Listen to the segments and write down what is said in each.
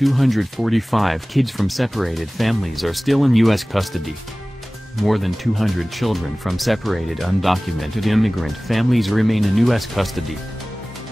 245 kids from separated families are still in U.S. custody. More than 200 children from separated undocumented immigrant families remain in U.S. custody.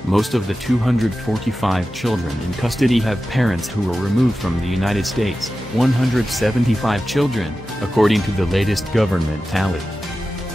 Most of the 245 children in custody have parents who were removed from the United States, 175 children, according to the latest government tally.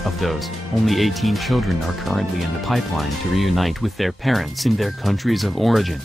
Of those, only 18 children are currently in the pipeline to reunite with their parents in their countries of origin.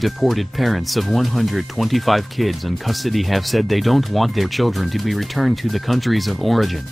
Deported parents of 125 kids in custody have said they don't want their children to be returned to the countries of origin.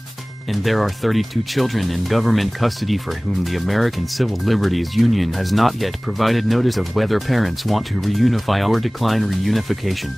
And there are 32 children in government custody for whom the American Civil Liberties Union has not yet provided notice of whether parents want to reunify or decline reunification.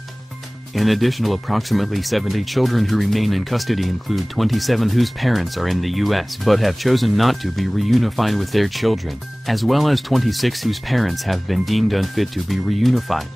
An additional approximately 70 children who remain in custody include 27 whose parents are in the U.S. but have chosen not to be reunified with their children, as well as 26 whose parents have been deemed unfit to be reunified.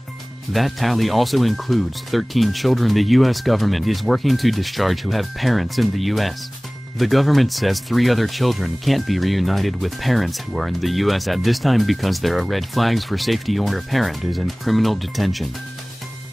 That tally also includes 13 children the U.S. government is working to discharge who have parents in the U.S. The government says three other children can't be reunited with parents who are in the U.S. at this time because there are red flags for safety or a parent is in criminal detention.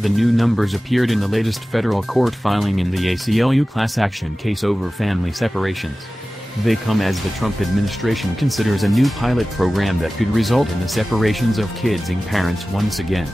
The new numbers appeared in the latest federal court filing in the ACLU class action case over family separations. They come as the Trump administration considers a new pilot program that could result in the separations of kids and parents once again.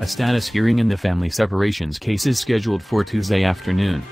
A status hearing in the family separations case is scheduled for Tuesday afternoon.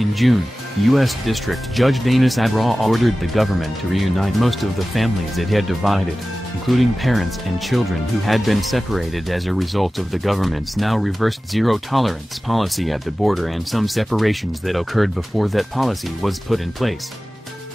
In June, U.S. District Judge Dana Sabraw ordered the government to reunite most of the families it had divided, including parents and children who had been separated as a result of the government's now reversed zero-tolerance policy at the border and some separations that occurred before that policy was put in place.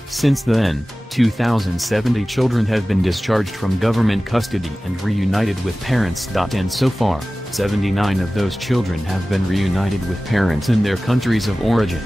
Since then, 2,070 children have been discharged from government custody and reunited with parents. And so far, 79 of those children have been reunited with parents in their countries of origin.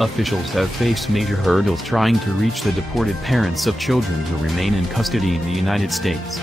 Officials have faced major hurdles trying to reach the deported parents of children who remain in custody in the United States.